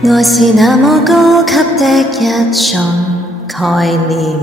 爱是那么高级的一种概念，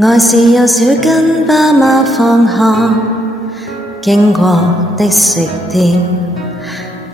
爱是幼小跟爸妈放学经过的食店，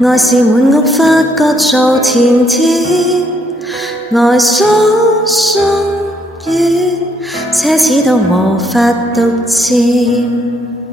爱是满屋发觉做甜甜，爱所属于奢侈到无法独占。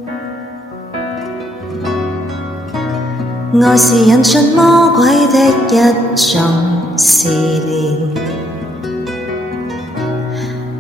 爱是引出魔鬼的一种试炼，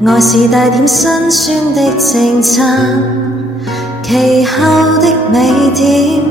爱是带点辛酸的政策，其后的美点，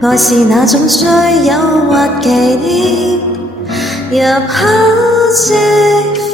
爱是那种最诱惑纪念，入口即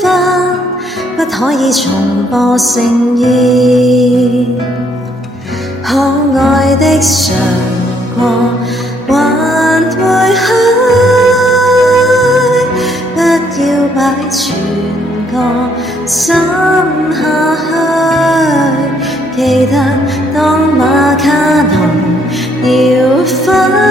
化，不可以重播盛宴，可爱的尝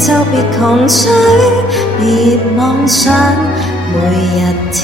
就别穷追，别妄想每日甜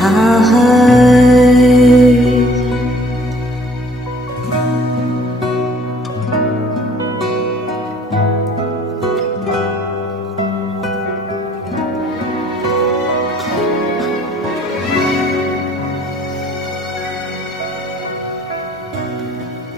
下去。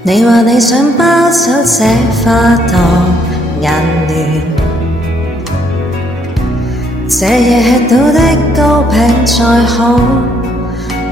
你话你想包走这花朵眼乱，这夜吃到的糕饼再好，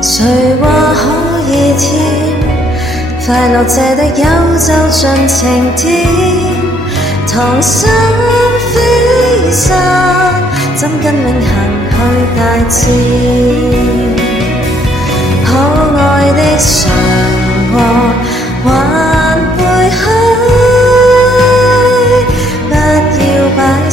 谁话可以甜？快乐借的有就尽情甜，唐诗飞沙，怎跟永恒去大战？可爱的常和。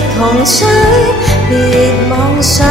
你就别穷追，别妄想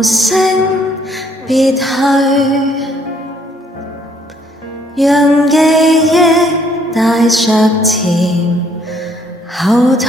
无声别去，让记忆带着甜后退。